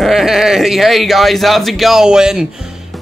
hey, hey guys, how's it going?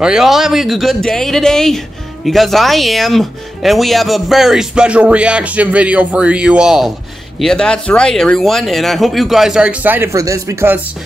Are you all having a good day today? Because I am, and we have a very special reaction video for you all. Yeah, that's right, everyone, and I hope you guys are excited for this because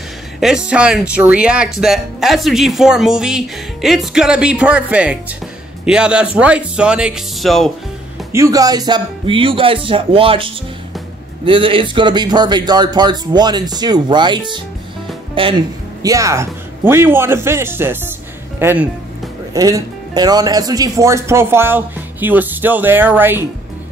it's time to react to the SMG4 movie. It's gonna be perfect. Yeah, that's right, Sonic. So, you guys have you guys watched it's gonna be perfect dark parts one and two right and yeah we want to finish this. And and, and on smg4's profile he was still there right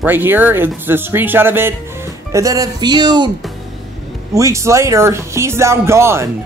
right here. It's a screenshot of it. And then a few weeks later he's now gone.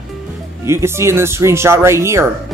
You can see in this screenshot right here.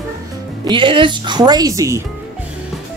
It is crazy.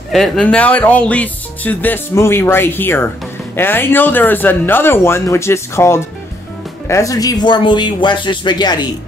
And now it all leads to this movie right here. And I know there is another one which is called SMG4 movie Western Spaghetti.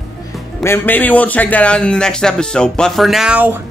Maybe we'll check that out in the next episode. But for now,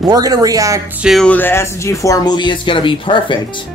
we're gonna react to the SG four movie. It's gonna be perfect.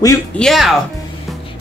We, yeah,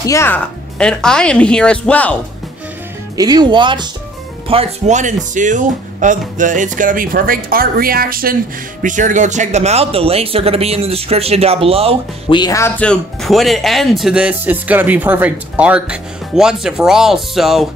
yeah, and I am here as well. If you watched parts one and two of the It's Gonna Be Perfect art reaction. Be sure to go check them out. The links are gonna be in the description down below. We have to put an end to this It's Gonna Be Perfect arc once and for all, so...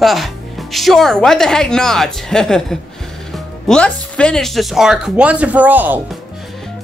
Uh, sure, why the heck not? Let's finish this arc once and for all.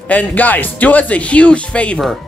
And guys, do us a huge favor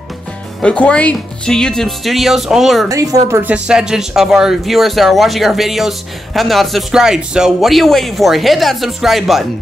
According to YouTube Studios, only 94% of our viewers that are watching our videos have not subscribed. So what are you waiting for? Hit that subscribe button.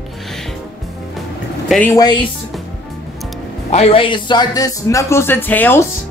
Anyways, are you ready to start this? Knuckles and Tails?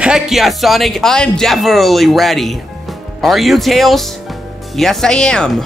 Heck yeah, Sonic. I'm definitely ready. Are you, Tails? Yes, I am.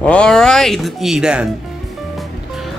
Alright, then.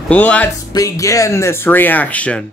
Let's begin this reaction.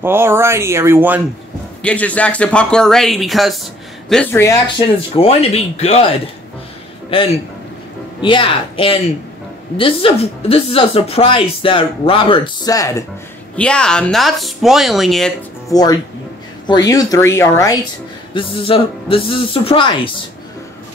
Alrighty, everyone. Get your snacks and popcorn ready because this reaction is going to be good. And yeah, and this is a this is a surprise that Robert said. Yeah, I'm not spoiling it for for you three, all right? This is a this is a surprise.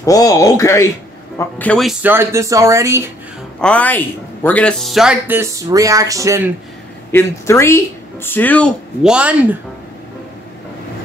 Oh, okay. Uh, can we start this already? All right, we're gonna start this reaction in three, two, one.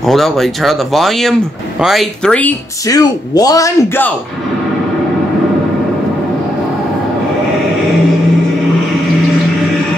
Hold up, let me turn up the volume. All right, three, two, one, go.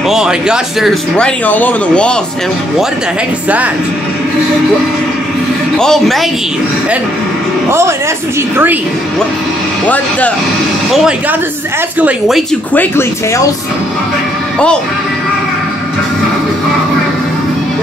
Oh my gosh, there's writing all over the walls, and what the heck is that? Oh, Meggy, and oh, an SMG3. What? What the? Oh my God, this is escalating way too quickly, Tails. Oh.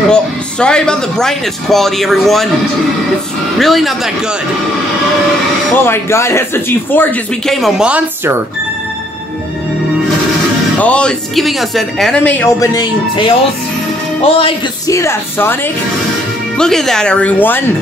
Well, sorry about the brightness quality, everyone. It's really not that good. Oh my god, SMG4 just became a monster. Oh, it's giving us an anime opening, Tails. Oh, I can see that, Sonic. Look at that, everyone.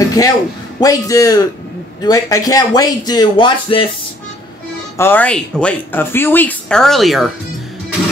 I can't wait to... Wait, I can't wait to watch this. Alright, wait, a few weeks earlier,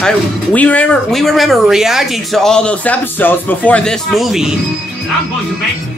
I we remember we remember reacting to all those episodes before this movie.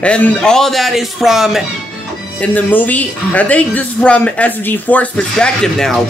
And all that is from in the movie. I think this is from SMG4's perspective now.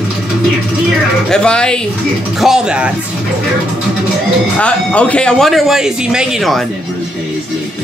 If I call that. Uh, okay, I wonder what is he making on.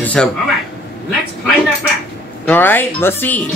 So, Alright, let's play that back. Alright, let's see.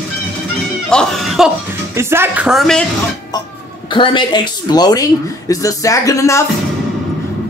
Oh, is that Kermit? Oh, Kermit exploding? Is the sack good enough?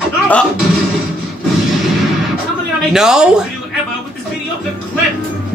Uh, no?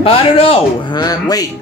I don't know. Uh, wait.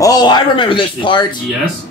Oh, I remember this part. Yes.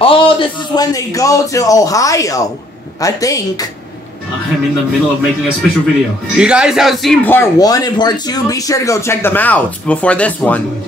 Oh, this is when they go to Ohio. I think. I'm in the middle of making a special video. You guys haven't seen part one and part two? Be sure to go check them out before this one.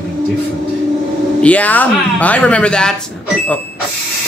Yeah, I remember that. Oh.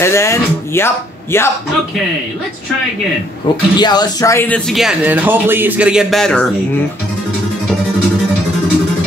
And then, yep, yep. Okay, let's try again. Okay, yeah, let's try this again, and hopefully it's gonna get better.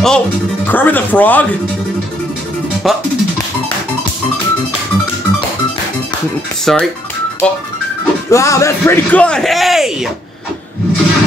Oh, Kermit the Frog? Oh. Sorry. Oh. Wow, that's pretty good. Hey!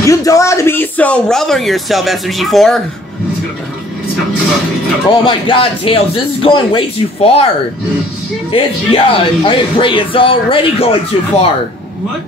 You don't have to be so on yourself, SMG4. It's gonna be perfect. It's gonna be perfect. It's gonna be Oh my god, Tails, this is going way too far. It's, yeah, I agree, it's already going too far. What?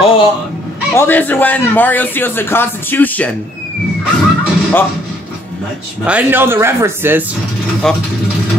Oh, oh, this is when Mario steals the Constitution. Oh, Much, much. I know the references. Oh.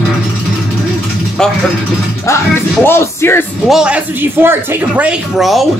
Oh, uh, whoa, serious? Whoa, SMG4, take a break, bro.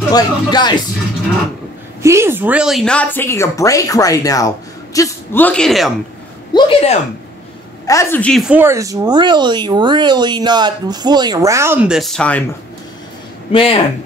Like, guys, he's really not taking a break right now. Just look at him. Look at him. SMG4 is really, really not fooling around this time. Man,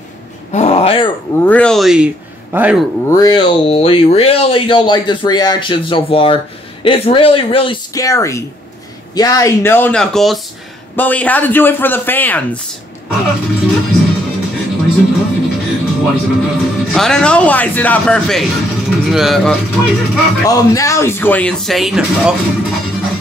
oh, I really, I really, really don't like this reaction so far. It's really, really scary. Yeah, I know, Knuckles, but we had to do it for the fans. Why is it perfect? Why is it perfect? I don't know why is it not perfect. Uh, uh, Why is it perfect? oh, now he's going insane. Oh,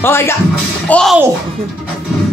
oh my god. Oh!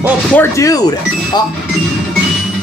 Oh, poor dude. Uh,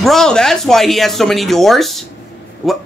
bro, that's why he has so many doors. What?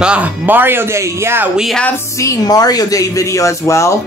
Ah, Mario Day. Yeah, we have seen Mario Day video as well.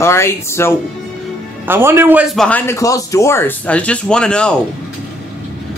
Alright, so... I wonder what's behind the closed doors. I just want to know.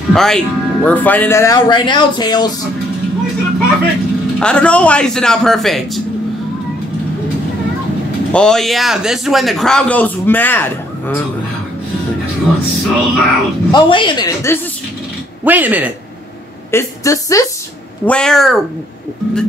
Alright, we're finding that out right now, Tails. Why is it not perfect? I don't know why is it not perfect. Oh yeah, this is when the crowd goes mad. So loud. Everyone's so loud. Oh wait a minute, this is. Wait a minute. Is does this where?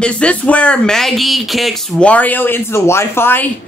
Is this where Meggy kicks Wario into the Wi-Fi?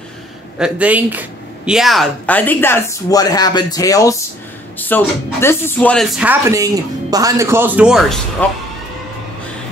I think. Yeah, I think that's what happened, Tails. So this is what is happening behind the closed doors. Oh.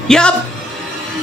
Yup.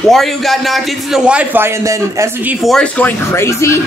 Wario got knocked into the Wi-Fi and then SMG4 is going crazy?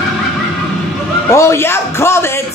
Oh, yep, called it!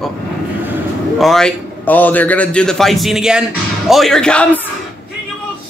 Oh. Alright. Oh, they're gonna do the fight scene again? Oh, here it comes!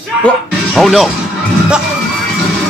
Oh no! Uh,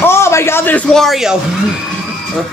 oh my god, there's Wario! Uh,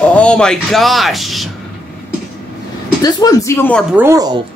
oh my gosh! This one's even more brutal.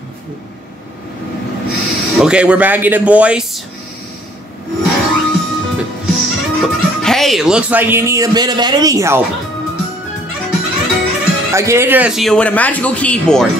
Okay, we're back in it, boys. Hey, it looks like you need a bit of editing help. I can interest you with a magical keyboard.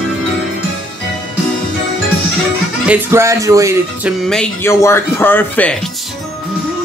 It's graduated to make your work perfect.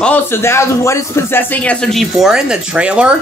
Oh, so that's what is possessing SMG4 in the trailer?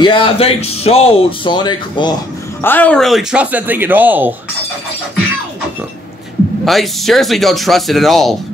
Yeah, I think so, Sonic. Oh, I don't really trust that thing at all. I seriously don't trust it at all.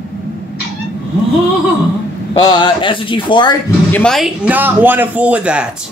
Uh, SMG4, you might not want to fool with that.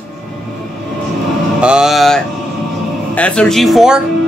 Uh, SMG4?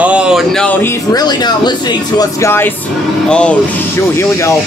Oh no, he's really not listening to us, guys. Oh shoot, here we go.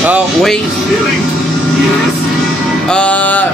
Oh, wait. Uh,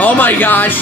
oh my gosh.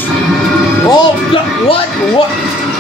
Oh, no, what? What?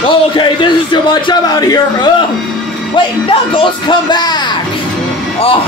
Oh, okay, this is too much. I'm out of here. Ugh. Wait, Knuckles, come back. Oh,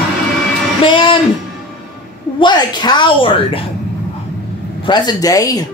man. What a coward. Present day?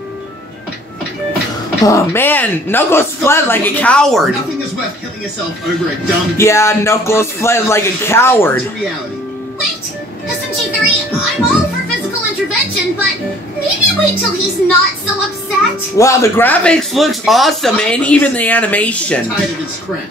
Oh, man. Knuckles fled like a coward. Nothing is worth killing yourself over a dumb. Yeah, Knuckles fled like a coward. Wait! SMG3, I'm all for physical intervention, but maybe wait till he's not so upset. Wow, the graphics looks awesome and even the animation. Tired of this crap.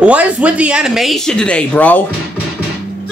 What is with the animation today, bro? Dude,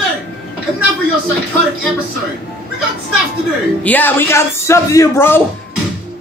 enough of your psychotic episode. We got stuff to do. Yeah, we got stuff to do, bro.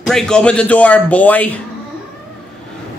Break open the door, boy.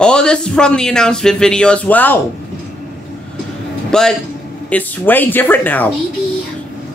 Oh, this is from the announcement video as well. But it's way different now. Maybe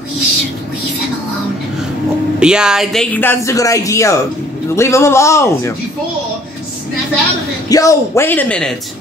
we should leave him alone. Yeah, I think that's a good idea. Leave him alone. G4, snap out of it. Yo, wait a minute.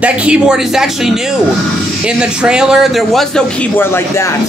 That keyboard is actually new. In the trailer, there was no keyboard like that.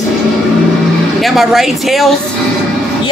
Am I right, Tails?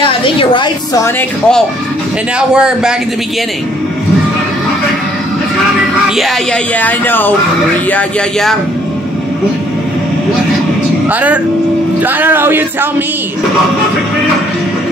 Yeah, I think you're right, Sonic. Oh, and now we're back at the beginning. It's gonna be perfect. Yeah, yeah, yeah, I know. Yeah, yeah, yeah. What happened to you? I don't, I don't know. You tell me. Perfect video.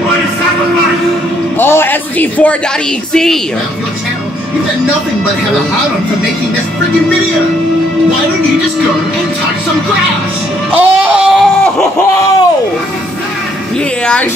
What is sacrifice? Oh, SG4.exe. Out of your channel. You've done nothing but have a hard on for making this freaking video. Why don't you just go and touch some grass? Oh!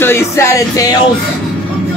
Actually said it, Tails.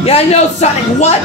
Yeah, I know, Sonic. What?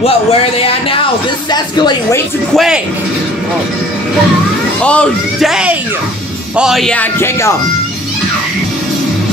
What? Where are they at now? This is escalating way too quick. Oh, dang! Oh yeah, kick him.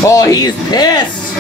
Oh, he's pissed.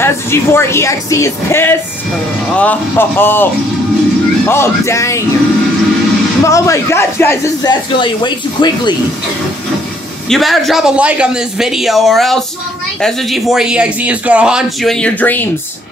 SG4 EXE is pissed. Oh, oh, oh, oh, dang. Oh my gosh, guys, this is escalating way too quickly. You better drop a like on this video or else SG4EXE is gonna haunt you in your dreams.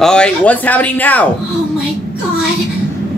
Alright, what's happening now? Oh my god.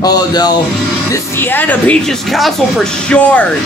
Oh no. This is the end of Peach's castle for sure.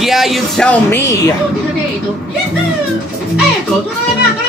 Yeah, you tell me.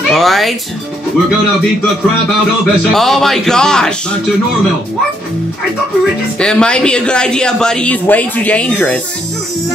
Alright. We're gonna beat the crap out of SMG. Oh my gosh. Back to normal. What? I thought we were just It might be a good idea, but he's way too dangerous.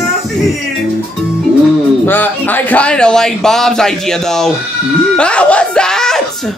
Ooh. Uh, I kind of like Bob's idea, though. Ah, what's that?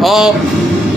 Oh.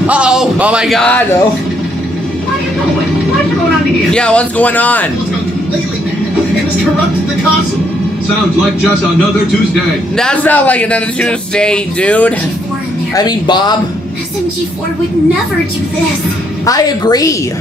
Uh-oh. Oh, my God. Oh. What are you doing? What's going on here? Yeah, what's going on? It's gone completely mad and has corrupted the castle. Sounds like just another Tuesday. That's not like another Tuesday, dude. Four in there. I mean, Bob. SMG4 would never do this. I agree.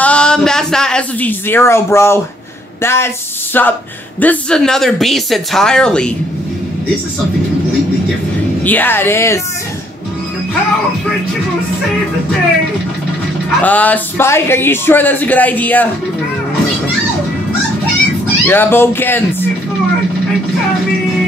Um, that's not SSG Zero, bro. That's sub. This is another beast entirely. This is something completely different. Yeah, it is. The power of friendship will save the day. Uh, Spike, are you sure that's a good idea? Wait! Both hands! Yeah, Boopkins. Before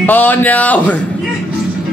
Oh no.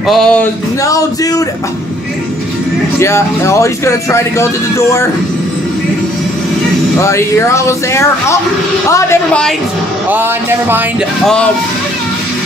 Oh no, dude. Yeah, oh, he's gonna try to go to the door. Uh, you're almost there. Oh, oh, never mind. Oh, never mind. Oh,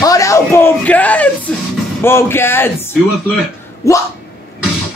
oh no, Boopkins. Boopkins. Do a flip. What?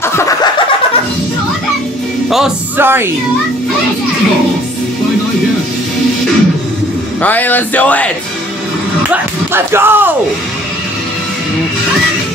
Oh, sorry. All right, let's do it. Let, let's go.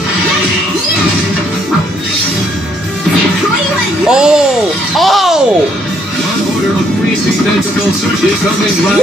Oh, oh.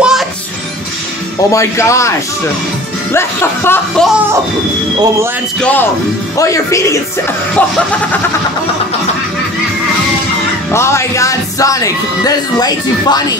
What? Oh my gosh. oh, let's go. Oh, you're feeding it. oh my god, Sonic. This is way too funny.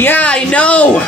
Yeah, I know.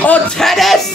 Oh, tennis.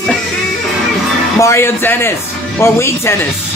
Mario tennis. Or Wii tennis.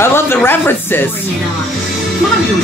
I love the references.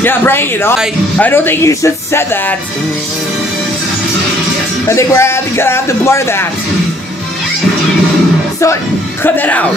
Yeah, on. I, I don't think you should say that. I think we're gonna have to blur that. So, cut that out.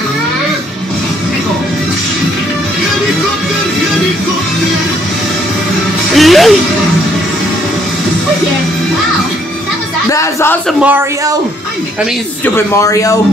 Wow, that was that. That's awesome, Mario. I mean, stupid Mario.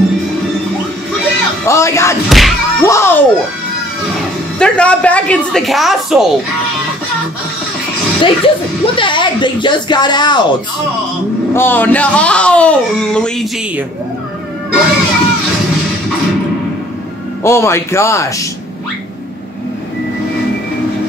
Oh my god. Whoa. They're not back into the castle. They just, what the heck? They just got out. Oh no. Oh, Luigi. Oh my gosh.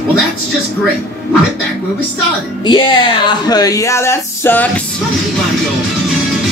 Well, that's just great. We're back where we started. Yeah, uh, yeah, that sucks.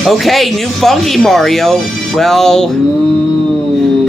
Okay, new Funky Mario. Well,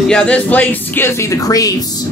yeah, this Blake me the creeps.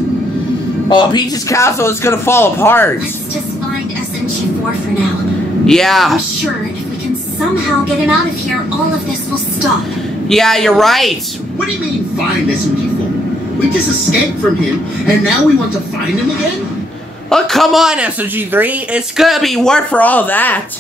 Oh, Peach's castle is gonna fall apart. Let's just find SMG4 for now. Yeah, I'm sure if we can somehow get him out of here, all of this will stop. yeah, you're right. What do you mean find SMG4? We just escaped from him, and now we want to find him again? Oh, come on, SMG3. It's gonna be worth for all that.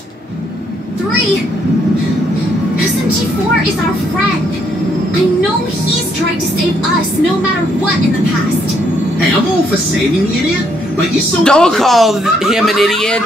Three! SMG4 is our friend. I know he's tried to save us no matter what in the past. All for saving the idiot, but you saw Don't call him an idiot.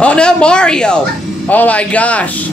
Oh no, Mario! Oh my gosh.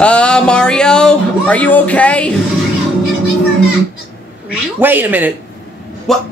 Uh, Mario, are you okay? Get away from that! Wait a minute. What?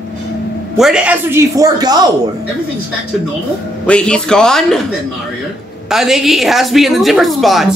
Where did SMG4 go? Everything's back to normal? Wait, he's gone? Then, Mario. I think he has to be in a different spot.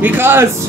Because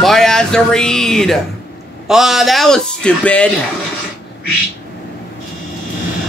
Mario has to read. Oh, that was stupid.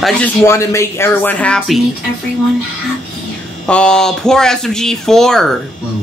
I just want to make everyone To happy. make everyone happy. Oh, poor SMG4. Well,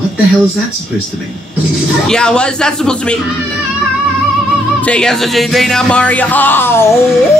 what the hell is that supposed to mean? Yeah, what is that supposed to be? Take SMG3 now, Mario. Oh!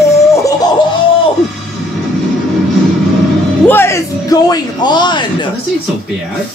What is going on? This ain't so bad.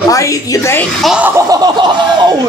I, you think? Oh!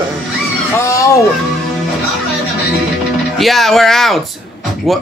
Oh! Alright, I'm out of here. Yeah, we're out. What?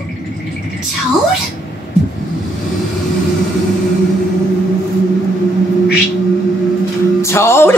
Toad? Toad?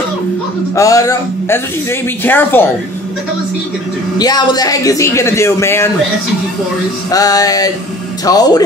Uh, no, SMG3, be careful. What the hell is he gonna do? Yeah, what the heck is he gonna do, man? SMG4 is? Uh, Toad?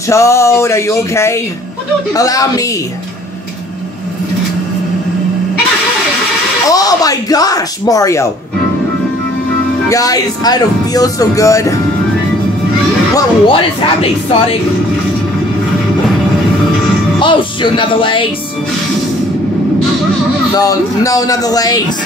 Toad, are you okay? Allow me. Oh my gosh, Mario! Guys, I don't feel so good. What? What is happening, Sonic? Oh shoot, not the legs. No, no, not the legs.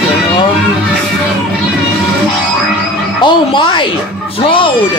Oh my, Toad!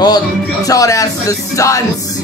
Oh, Toad has the stunts.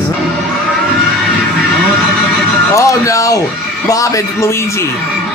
Oh no, Bob and Luigi.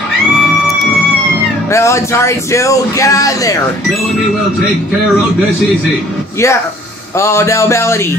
Oh, it's alright too. Get out of there. Melody will take care of this easy. Yeah. Oh no, Melody.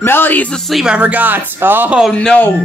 Melody's asleep. I forgot. Oh no.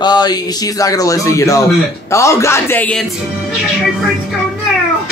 Oh, she's not gonna listen. You know. It. Oh god dang it. Hey, let's go now!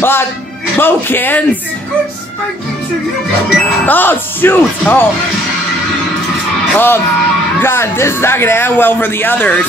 But Boopkins. Good spankings Oh shoot. Oh. Oh god, this is not gonna end well for the others.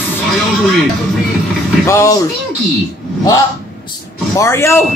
Oh. Stinky! Uh, Mario.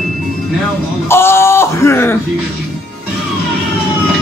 Now Oh.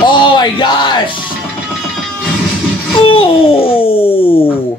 Oh my gosh. Ooh.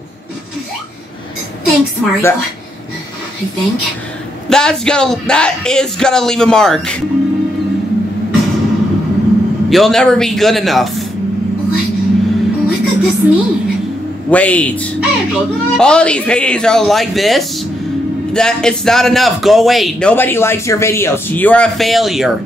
Thanks, Mario. That- I think. That's gonna that is gonna leave a mark. You'll never be good enough. What? What could this mean? Wait. All of these paintings are like this. That it's not enough. Go away. Nobody likes your videos. You're a failure.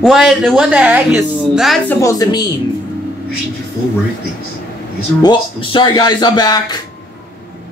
What what the heck is that supposed to mean? SMG4 wrote these. These are Well, sorry guys, I'm back.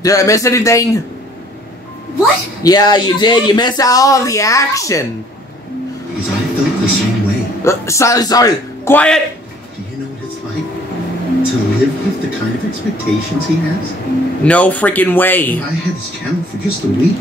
Did I miss anything? What? Yeah, you did. You missed out all the action. Because I felt the same way. Uh, silence, sorry. Quiet. Do you know what it's like? To live with the kind of expectations he has? No freaking way. I had this channel for just a week.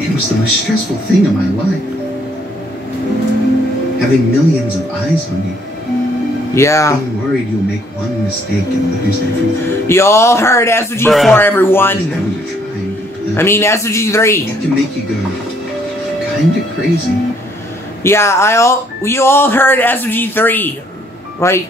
It was the most stressful thing in my life. Having millions of eyes on you. Yeah. Being worried you'll make one mistake and lose everything. You all heard SG4, everyone. you're trying to be I mean SG3. It can make you go kinda crazy. Yeah, I all you all heard SG3. Like,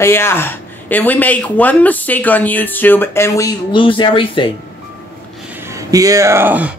uh, yeah. If we make one mistake on YouTube and we lose everything. Yeah.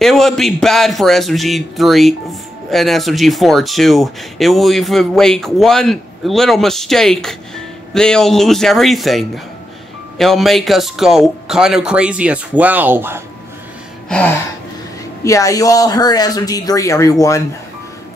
It would be bad for SMG3 and SMG4 too. It if we make one little mistake, they'll lose everything. It'll make us go kind of crazy as well. yeah, you all heard SMG3, everyone.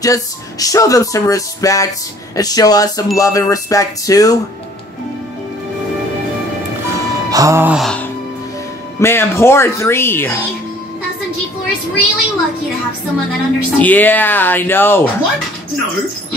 Just show them some respect and show us some love and respect too. Ah, man, poor three. SMG4 is really lucky to have someone that understands. Yeah, I know. What? No.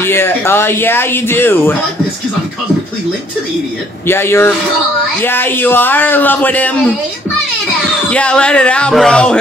Yeah, uh, yeah, you do. I like this because I'm cosmically linked to the idiot. Yeah, you're. Aw, Yeah, you are in love with him. Hey, let it out. Yeah, let it out, bro.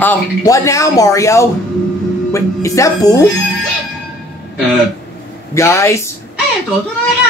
um, what now, Mario? Wait, is that Boo? Uh, Guys,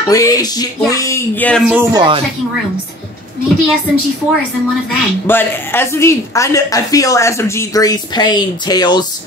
we sh- we get a Let's just move start on. Checking rooms. Maybe SMG4 is in one of them. But SMG, I, kn- I feel SMG3's pain, Tails.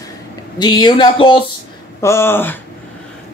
Do you, Knuckles? Uh,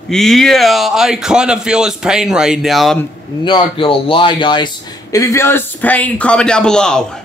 yeah, I kind of feel his pain right now. I'm not gonna lie, guys. If you feel his pain, comment down below.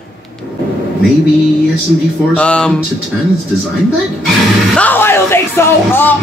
Maybe SMG4 is Um. trying to turn his design back? No, I don't think so. Uh,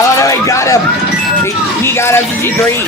oh no, he got him. He, he got SMG3.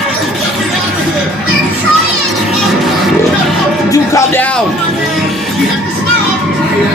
Do calm down.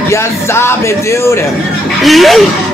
Yeah, stop it, dude.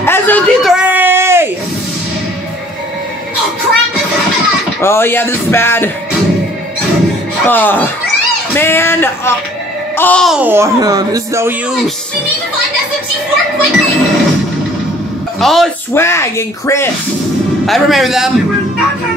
SMG3! Oh crap, this is bad! Oh yeah, this is bad. Oh, man. Uh, oh, this is no use. We need to find SMG4 quickly! Oh, it's Swag and Chris. I remember You them.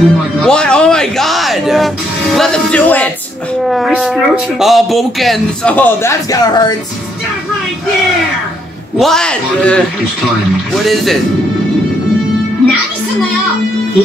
Oh what? Oh my god! Let them do it! My scrotum. Oh, Boopkins. Oh, that's gotta hurt. Stop right there! What? What is it?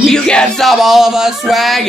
You can't stop all of us, swag!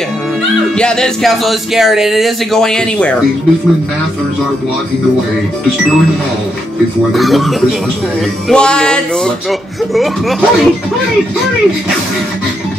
Yeah, this castle is scared and it isn't going anywhere. These Lutheran bathers are blocking the way, destroying them all before they leave Christmas Day. What? No, no, no. hurry, hurry, hurry!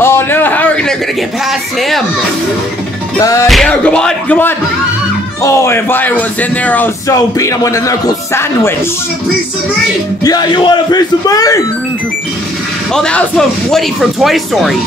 Oh no, how are they gonna get past him? Uh, yeah, come on, come on. Oh, if I was in there, I'll so beat him with a knuckle sandwich. You want a piece of me? Yeah, you want a piece of me? Oh, that was from Woody from Toy Story.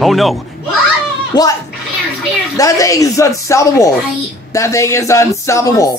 Oh no. What? What? Bears, bears, That thing is unstoppable. I That thing is unstoppable.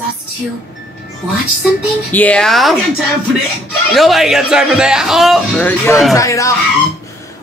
Wants us to watch something? Yeah? Got time for that? Nobody got time for that. Oh! Uh, you gotta try it out.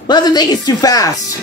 Well, the thing is too fast.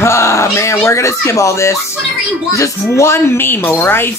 Ah, man, we're gonna skip all this. whatever you want. Just one meme, alright?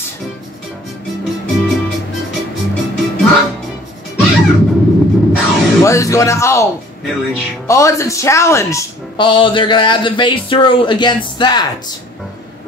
What is going on? Oh, Hey, Lynch. oh, it's a challenge. Oh, they're gonna have the face through against that.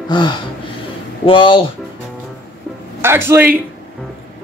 well, actually,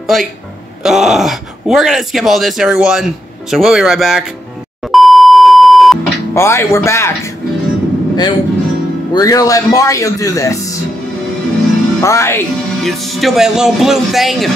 like, uh, we're gonna skip all this, everyone. So we'll be right back. All right, we're back, and we're gonna let Mario do this. All right, you stupid little blue thing,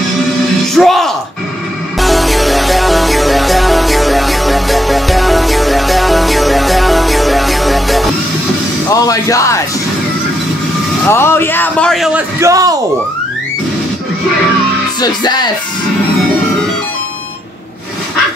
draw. Oh my gosh. Oh yeah, Mario, let's go! Success!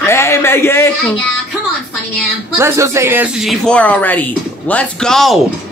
Hey, Megan! Yeah, yeah, come on, funny man. Let's go save SG4 already. Let's go!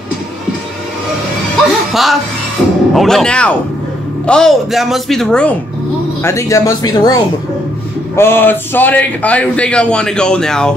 Huh? Oh what no. now? Oh, that must be the room. I think that must be the room. Uh, Sonic, I don't think I want to go now.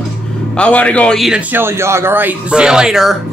I want to go eat a chili dog. All right, see you later.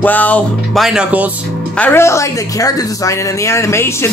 Well, bye, Knuckles. I really like the character design and the animation.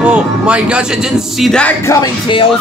Oh my gosh, I didn't see that coming, Tails.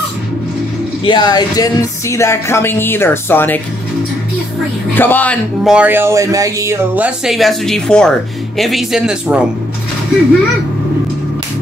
Yeah, I didn't see that coming either, Sonic. Afraid, Come on, Mario and Meggy. Let's save SG4 if he's in this room.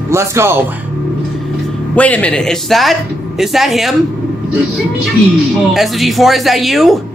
Let's go. Wait a minute. Is that is that him? SG4, is that you?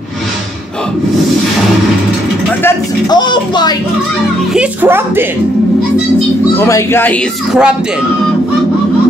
Oh my! He's corrupted. Oh my god, he's corrupted.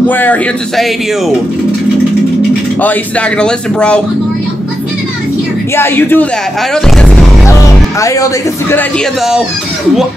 We're here to save you. Oh, he's not gonna listen, bro. Come on, Mario. Let's get him out of here. Yeah, you do that. I don't think that's. Oh, I don't think it's a good idea, though. What?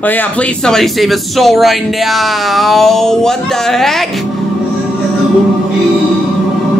Oh yeah, please somebody save his soul right now. What the heck?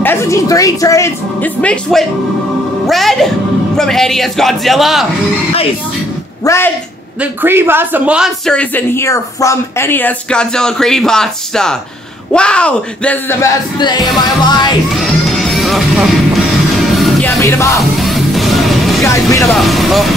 SG3 turns is mixed with Red from NES Godzilla. Nice. Red, the Creepypasta monster is in here from NES Godzilla Creepypasta. Wow, this is the best day of my life. yeah, beat him up. Guys, beat him up. Oh,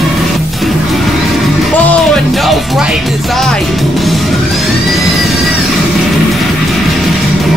oh and nose right in his eye.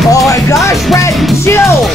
Oh my gosh, Red, chill!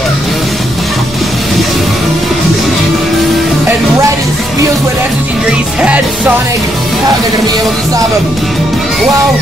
And Red fused with Entity Grease head, Sonic. How they're gonna be able to stop him? Well,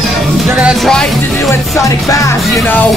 they're gonna try to do it Sonic fast, you know.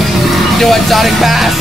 Do it Sonic fast.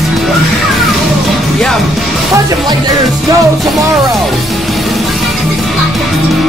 Yeah, punch him like there's no tomorrow.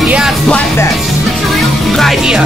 Yeah, it's Splatfest. Good idea.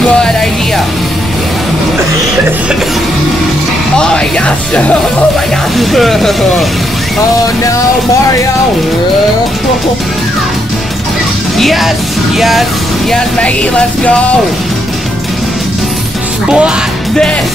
Good idea. oh my gosh. Oh my gosh. Oh no, Mario. Yes, yes, yes, Meggy, let's go. Splat this.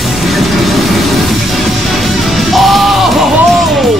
Oh!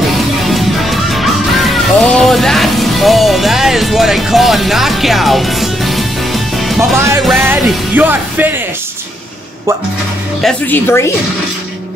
Oh, that's, oh, that is what I call a knockout. Bye bye, Red. You're finished. What? SG3?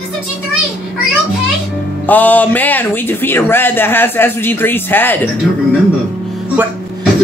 SMG3, are you okay? Oh man, we defeated Red that has SG3's head. I don't remember.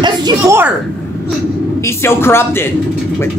What? SG4! He's so corrupted. Wait,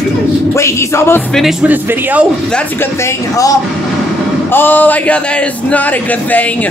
finished. wait, he's almost finished with his video? That's a good thing. Oh, oh my god, that is not a good thing.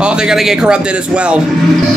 Oh, they're gonna get corrupted as well.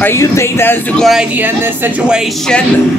Uh, you think that is a good idea in this situation?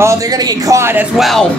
Oh, they're gonna get caught as well.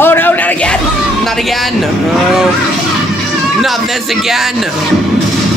Oh no, not again! Not again! Oh, not this again!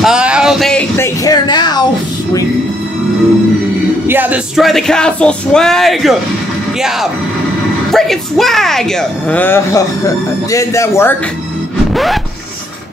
Uh, oh, they, they care now! Sweet. Yeah, destroy the castle, swag! Yeah, freaking swag! Uh, did that work?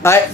I.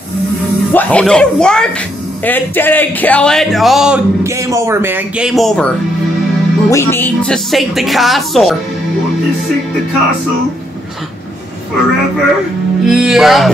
What? Oh, it no. didn't work! It didn't kill it! Oh, game over, man. Game over. We need to sink the castle. Won't this sink the castle forever? Yeah.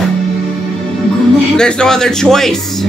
There's no other choice.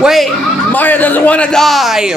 Wait, Mario doesn't want to die.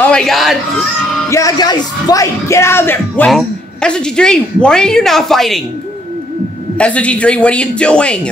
Oh my god. Yeah, guys, fight. Get out of there. Wait, Huh? SG3, why are you not fighting? SG3, what are you doing?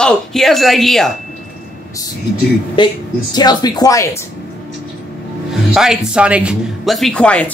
Oh, he has an idea. Hey, dude. Hey. Tails, be quiet. Alright, Sonic, let's be quiet.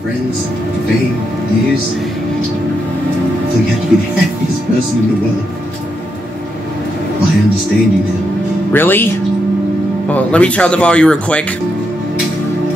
Friends, fame, news. So you have to be the happiest person in the world. I understand you now. Really? Well, let me turn the volume real quick.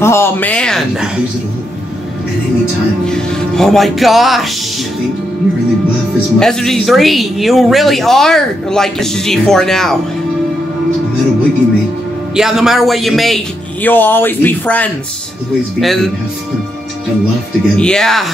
Oh man! could lose it all at any time. Oh my gosh! really worth as much. SG3, you really are like SG4 now. No matter what you make, Yeah, no matter what you make, you'll always be friends. always be And- and laugh together. Yeah.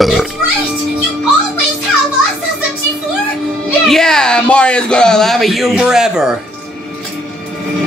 Right! You always have us, SMG4! Yeah, Mario's gonna laugh at you forever.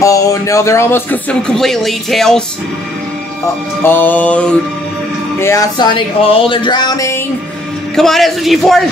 Oh no, they're almost consumed completely, Tails. Uh, oh. Yeah, Sonic. Oh, they're drowning. Come on, SG4.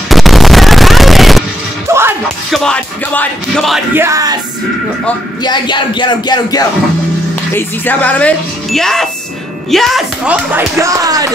Come on! Come on! Come on! Come on! Yes! Oh, yeah, get him! Get him! Get him! Get him! Is he snap out of it? Yes! Yes! Oh my god!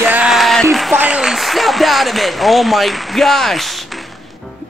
Yes! He finally snapped out of it! Oh my gosh!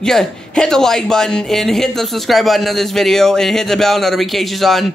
Yeah, hit the like button and hit the subscribe button on this video and hit the bell notifications on.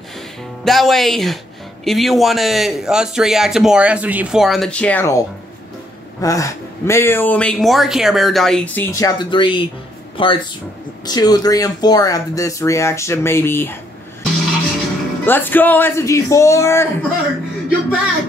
That way, if you want us to react to more SMG4 on the channel, uh, maybe we'll make more Care Bear .exe Chapter 3 Parts 2, 3, and 4 after this reaction, maybe. Let's go, SMG4! Bro, you're back!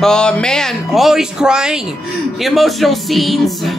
Oh man, oh he's crying! The emotional scenes! Mario!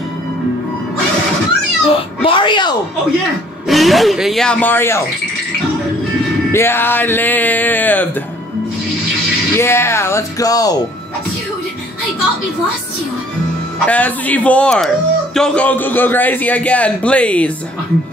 Mario! Oh yeah! Yeah, Mario. Yeah, I lived. Yeah, let's go. Dude, I thought we'd lost you. SG4. Don't go go go crazy again, please. I'm,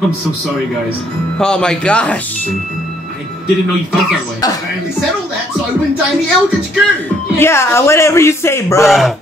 I'm so sorry, guys. Oh my gosh. I didn't know you felt that way. I only all that so I wouldn't die in the Eldritch Goo. Yeah, uh, whatever you say, bruh.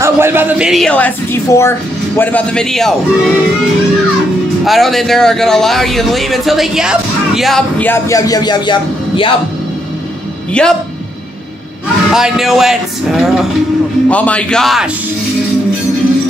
Uh, what about the video, SG4? What about the video? I don't think they're gonna allow you to leave until they. Yep! Yep, yep, yep, yep, yep, yep, yep. Yep! I knew it! Uh, oh my gosh!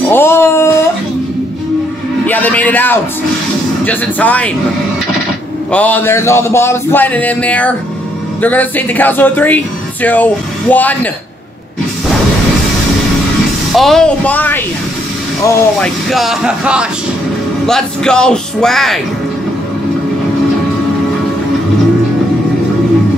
Oh! Yeah, they made it out! Just in time. Oh, there's all the bombs planted in there. They're gonna sink the council in three, two, one. Oh my! Oh my gosh! Let's go, swag!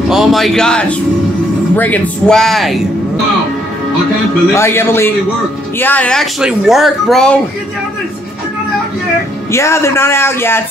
Oh my gosh! Friggin' swag! Wow, I can't believe I can't it believe- actually worked. Yeah, it actually worked, bro! Get the others! They're not out yet! Yeah, they're not out yet.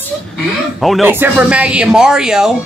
Oh no. Except for Meggy and Mario.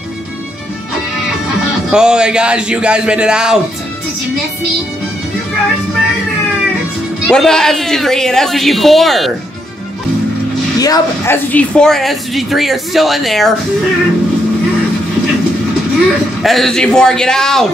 Oh my gosh, you guys made it out! Did you miss me? You guys made it! What about SG3 and SG4? Yep, SG4 and SG3 are still in there. SG4, get out! I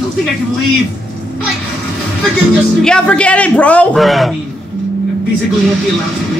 don't think I can leave. Like, forget your. Yeah, forget it, bro! I mean, I basically won't be allowed to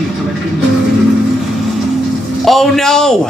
Oh no!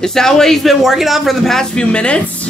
Is that what he's been working on for the past few minutes?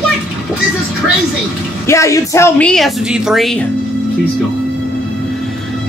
What? This is crazy. Yeah, you tell me, SG3. Please go.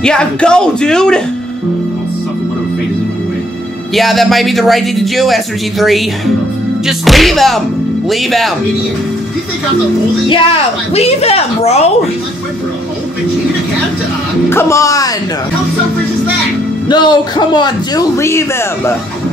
Yeah, go, dude! I'll suffer whatever fate is in my way. Yeah, that might be the right thing to do, SG3. Just leave him! Leave him! Idiot. You think I'm the only? Yeah, leave him, bro! Pretty went for a whole Vegeta character arc. Come on! How selfish is that? No, come on, dude, leave him!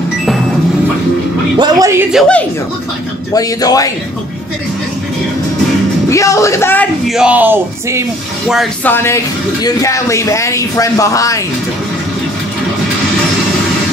What, what are you What, what are you doing? Like doing. What are you doing? Hope you finish this video. Yo, look at that! Yo, teamwork, Sonic. You can't leave any friend behind.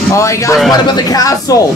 Oh my god, Bruh. what about the castle?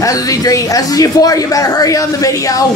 SMG3, SMG4, you better hurry on the video.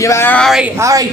You better hurry, hurry.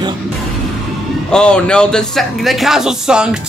Oh no, the the castle sunk.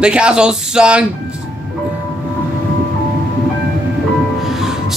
The castle sunk.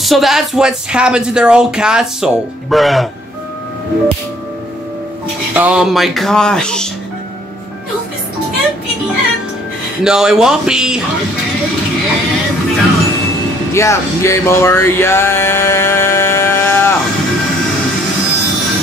So that's what's happened to their old castle. Bruh. Oh my gosh. No, this can't be the end. No, it won't be. Yeah, game over. Yeah.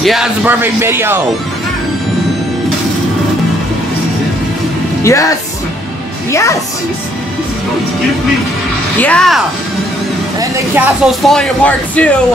Yeah, it's a perfect video. Yes. Yes. Give me. Yeah. And the castle's falling apart too.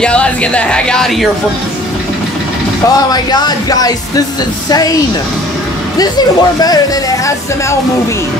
Yeah, let's get the heck out of here from. Oh my god, guys, this is insane. This is even more better than the SML movie.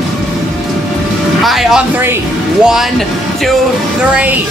Alright, on three. One, two, three.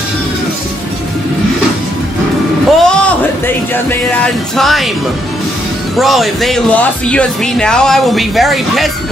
Oh, they just made it out in time. Bro, if they lost the USB now, I will be very pissed.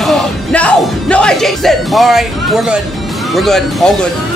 no, no, I jinxed it. All right, we're good. We're good. All good.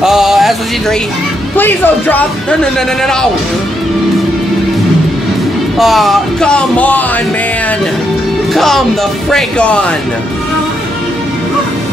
Uh, SMG3, please don't drop. No, no, no, no, no, no. Aw, come on, man. Come the frick on.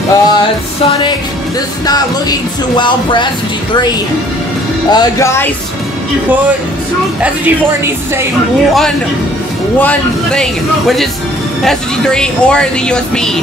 Uh, Sonic, this is not looking too well for SG3. Uh, guys, put SG4 needs to say one, one thing, which is SG3 or the USB.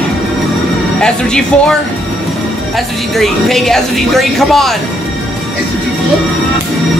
SG4, SG3, pick SG3, come on.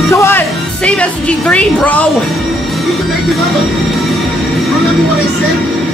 Come on, save SG3, bro.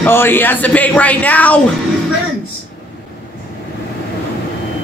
Oh, he has to pick right now. Friends.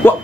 What?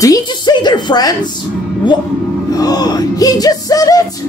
Did he just say they're friends? What? Oh, he just said it?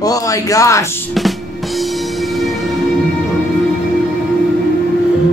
Oh my gosh.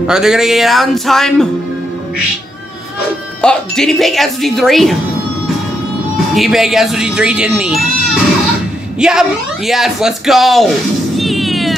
Are they gonna get out in time? Oh, did he pick SG3? He picked SG3, didn't he? Yep. Yes, let's go.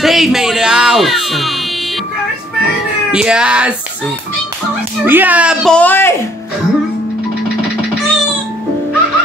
They made it out. You guys made it! Yes. Yeah, boy.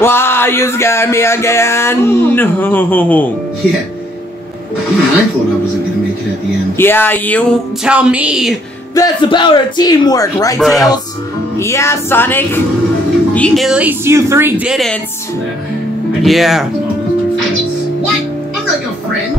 Wow, you scared me again. Yeah. Even I thought I wasn't gonna make it at the end. Yeah, you tell me. That's the power of teamwork, right, Bruh. Tails? Yeah, Sonic. You, at least you three did it. Yeah. What? I'm not your friend.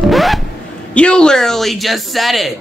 You literally just said it.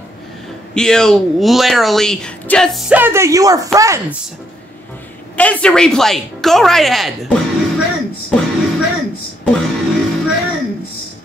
You literally just said that you were friends. Instant replay. Go right ahead. We're friends. We're friends. We're friends.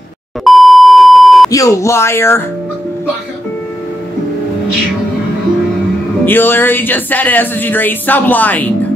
You liar. Baka. You literally just said it, SMG3 subline.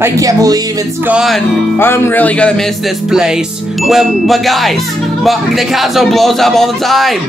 I can't believe it's gone. I'm really gonna miss this place. Well, but guys, but the castle blows up all the time.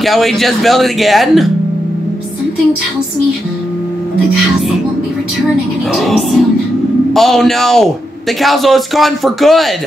Can we just build it again? Something tells me the castle won't be returning anytime soon. Oh no, the castle is gone for good.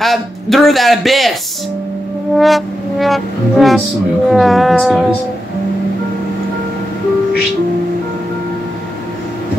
Uh, through that abyss. I'm really sorry I caused all this, guys.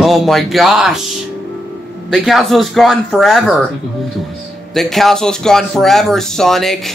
Oh my gosh. The castle is gone forever. It's like a home to us. The castle's gone forever, Sonic.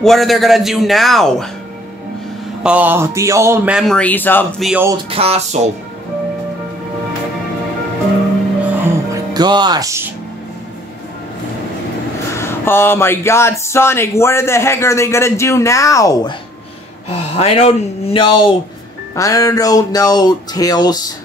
What are they gonna do now? Oh, the old memories of the old castle. Oh my gosh. Oh my god, Sonic, what the heck are they gonna do now? I don't know. I don't know, Tails.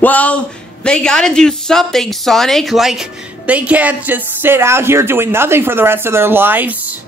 Well, they gotta do something, Sonic. Like, they can't just sit out here doing nothing for the rest of their lives.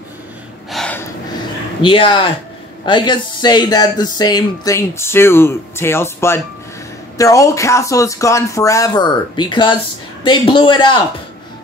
yeah, I guess say that the same thing too, Tails, but their old castle is gone forever because they blew it up.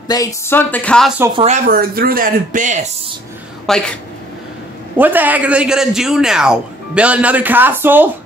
They sunk the castle forever through that abyss. Like, what the heck are they gonna do now? Build another castle?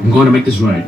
I'm going to make this right.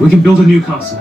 We can build a new castle.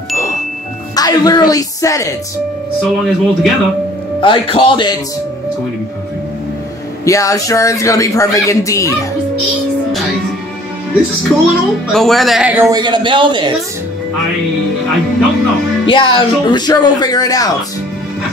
I literally said it. So long as we're all together, I called it. it's going to be perfect. Yeah, I'm sure it's gonna be perfect indeed. That was easy. Guys, this is cool and all, but But where the heck are we gonna build it? I I don't know. Yeah, I'm I'm sure we'll figure it out.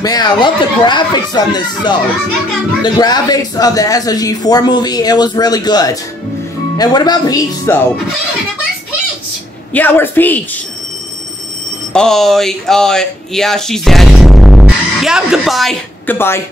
Man, I love the graphics on this though. The graphics of the SMG4 movie, it was really good. And what about Peach though? Wait a minute, where's Peach? Yeah, where's Peach? Oh, uh, yeah, she's dead. Yeah, goodbye. Goodbye.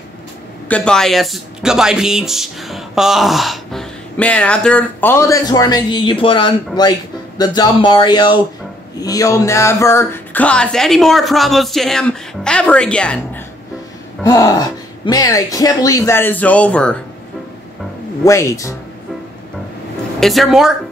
Goodbye, yes. Goodbye, Peach. Ah, man, after all that torment you put on, like, the dumb Mario, you'll never cause any more problems to him ever again. Ah, man, I can't believe that is over. Wait. Is there more?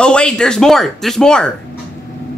Oh, wait, there's more. There's more.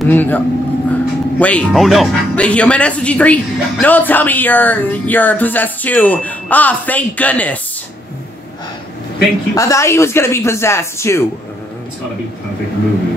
No. Wait. Oh no! The human SG3? No, tell me you're you're possessed too. Ah, thank goodness. Thank you. I thought he was gonna be possessed too. It's gonna be a perfect movie.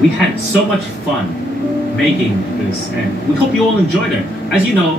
We had so much fun making this, and we hope you all enjoyed it. As you know,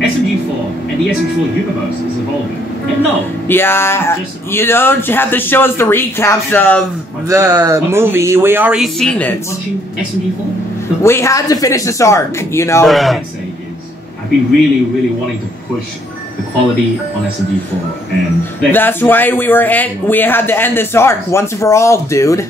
SMG4 and the SMG4 universe is evolving. And no, Yeah, you don't have to show us the recaps of the movie. We already seen it. Watching SMG4. We had to finish this arc, you know. What I can say is, I've been really, really wanting to push the quality on SMG4, and That's why we were en- we had to end this arc once and for all, dude.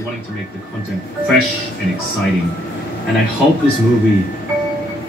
Wanting to make the content fresh and exciting. And I hope this movie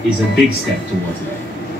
is a big step towards it.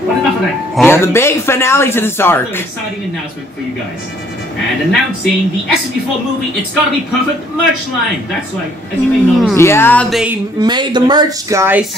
But enough of that. Yeah, the big finale to this arc. Another exciting announcement for you guys. And announcing the SMG4 movie, It's Gotta Be Perfect merch line. That's right, as you may hmm. notice. Yeah, they made the merch, guys.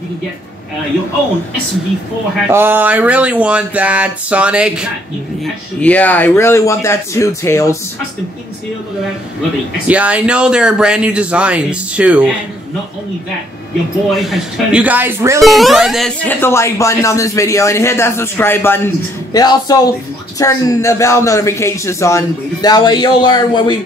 You can get uh, your own SMG4 hat. Oh, I really want that, Sonic. That you can actually- Yeah, I really want that too, Tails. Custom pins here, look at that. Look at the SMG Yeah, I know there are brand new designs too. And not only that, your boy has turned. You guys really enjoyed this, hit the like button on this video and hit that subscribe button. And also, turn the bell notifications on. That way you'll learn when we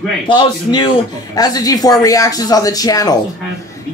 post new SG4 reactions on the channel.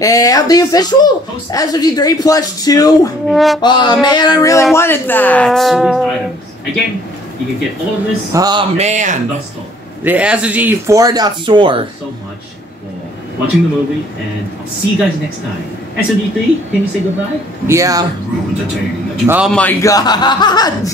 Eh, and the official SG3 Plus 2. Oh man, I really wanted that. All these items. Again, you can get all of this. Oh man. The SG4.store. so much for watching the movie, and I'll see you guys next time. SMG3, can you say goodbye? Yeah. Ruined the day that you Oh my god.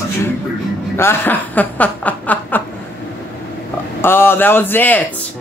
oh, that was it.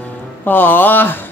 Aw.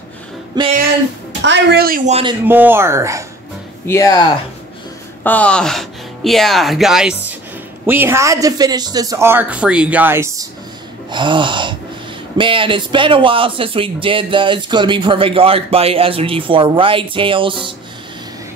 Man, I really wanted more. Yeah. Ah, yeah, guys. We had to finish this arc for you guys. Ah. Man, it's been a while since we did the It's Gonna Be Perfect arc by SMG4, right, Tails?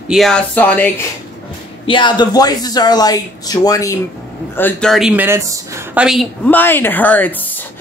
Yeah, Sonic. Yeah, the voices are like 20, uh, 30 minutes. I mean, mine hurts.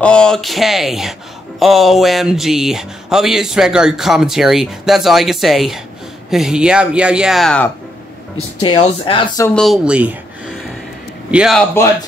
Okay. OMG. Hope you respect our commentary. That's all I can say. yeah, yeah, yeah. Tails, absolutely. Yeah, but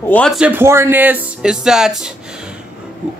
what's important is, is that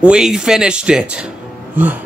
we finished it.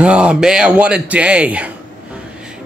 Oh man, what a day.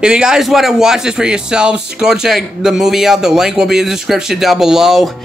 If you guys want to watch this for yourselves, go check the movie out. The link will be in the description down below.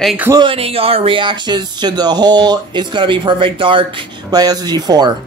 Including our reactions to the whole It's Gonna Be Perfect Dark by SG4.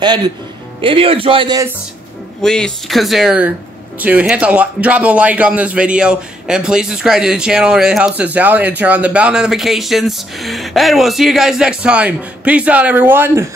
And if you enjoyed this, please consider to hit the drop a like on this video and please subscribe to the channel. It helps us out and turn on the bell notifications. And we'll see you guys next time. Peace out, everyone.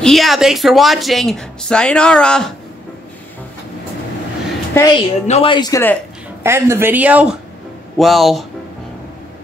yeah, thanks for watching. Sayonara. Hey, nobody's gonna end the video? Well,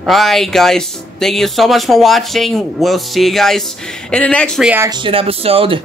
alright, guys. Thank you so much for watching. We'll see you guys in the next reaction episode.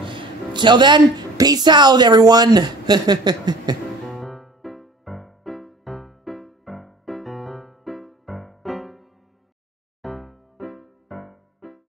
Till then, peace out, everyone.